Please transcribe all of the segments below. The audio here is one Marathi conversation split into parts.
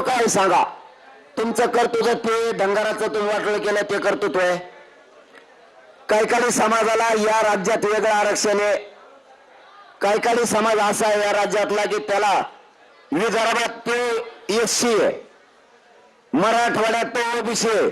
कर्तृत्व काय सांगा? तुमचं कर्तृत्व ते धंगाराचं तुम्ही वाटलं केलं ते कर्तृत्व आहे. काही काही समाजाला या राज्यात वेगळं आरक्षण आहे. काही काही समाज असा आहे या राज्यातला की त्याला विदर्भात ते एससी आहे. मराठवाड्यात तो ओबीसी आहे.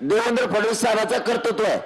देवेंद्र फडणवीस साहेबांचं कर्तृत्व आहे.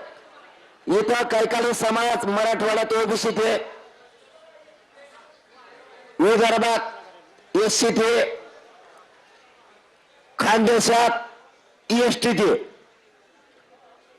इथं काही काही समाज मराठवाड्यात ओबीसी ते विदर्भात एससी ते खानदेशात ईएसटी ते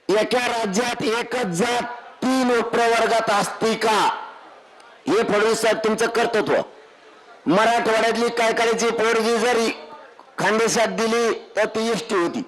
एका राज्यात एकच जात तीन प्रवर्गात असती का? हे फडणवीस साहेब तुमचं कर्तृत्व. मराठवाड्यातली काय काळीची पोरगी जरी खानदेशात दिली तर ती एसटी होती.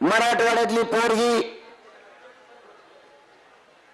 मराठवाड्यातली पोरगी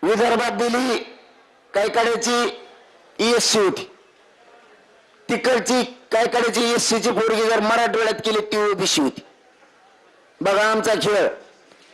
विदर्भात दिली काही काड्याची ईएससी होती. तिकडची काय काळाची एससीची पोरगी जर मराठवाड्यात केली ती ओबीसी होती. बघा आमचा खेळ.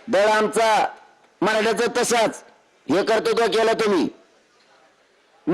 दळ आमचा मराठ्याचा तसाच. हे करतो केला तुम्ही.